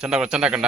ചണ്ട ഒച്ചണ്ടാക്കണ്ട.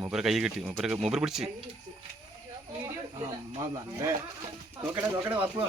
മൂപ്പര് കൈ കിട്ടി. മൂപ്പര് മൂപ്പര് പിടിച്ച്. വപ്പ്.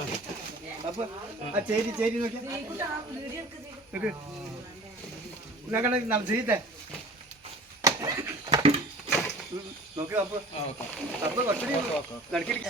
വപ്പ്. ആ ചേരി ചേരി നോക്കിയാ. നോക്ക്. നോക്കട്ടെ നല്ല ചെയ്തേ നോക്ക് വപ്പ് വപ്പ് കുറച്ചുകൂടി നടക്കില്ല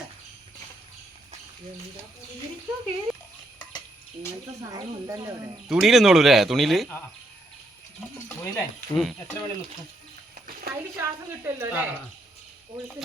തുണിയിൽ നിന്നോളൂ അല്ലേ? തുണിയിൽ?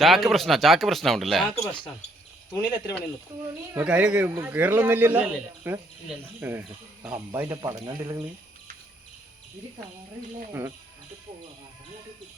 ചാക്ക് പ്രശ്ന ചാക്ക് പ്രശ്നം. ഉണ്ടല്ലേ ഇല്ലല്ല അമ്പതിന്റെ പടം കണ്ടില്ല നീ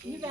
ഇല്ല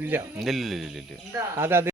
ഇല്ല ഇല്ല ഇല്ല ഇല്ല. അതത്